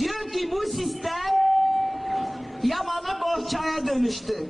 Diyor ki bu sistem yamalı bohçaya dönüştü.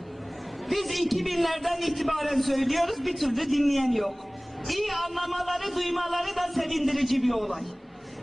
Biz 2000'lerden itibaren söylüyoruz bir türlü dinleyen yok. İyi anlamaları, duymaları da sevindirici bir olay.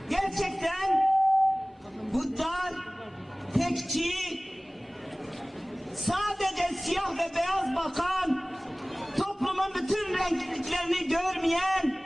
Gerçekten bu dar, tekçi, sadece siyah ve beyaz bakan, toplumun bütün renklerini görmeyen,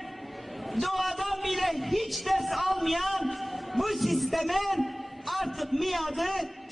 doğadan bile hiç ders almayan bu sistemin artık miadı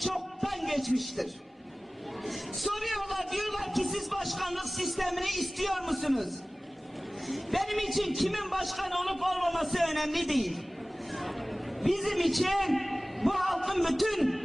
çoktan geçmiştir. Soruyorlar diyorlar ki siz başkanlık sistemini istiyor musunuz? Benim için kimin başkan olup olmaması önemli değil. Bizim için bu halkın bütün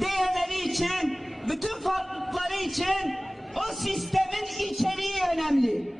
değerleri için, bütün farklılıkları için o sistemin içeriği önemli.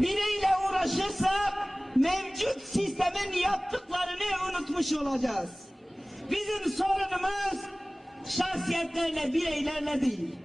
Biriyle uğraşırsak mevcut sistemin yaptıklarını unutmuş olacağız. Bizim sorunumuz şahsiyetlerle, bireylerle değil.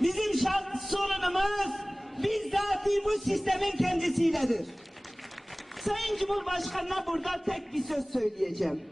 Bizim sorunumuz bizzati bu sistemin kendisiyledir. Sayın Cumhurbaşkanı'na burada tek bir söz söyleyeceğim.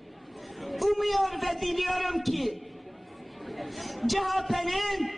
Umuyor ve diliyorum ki CHP'nin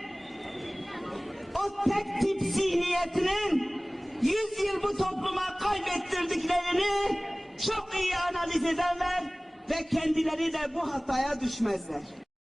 o tek tip zihniyetinin 100 yıl bu topluma kaybettirdiklerini çok iyi analiz ederler ve kendileri de bu hataya düşmezler.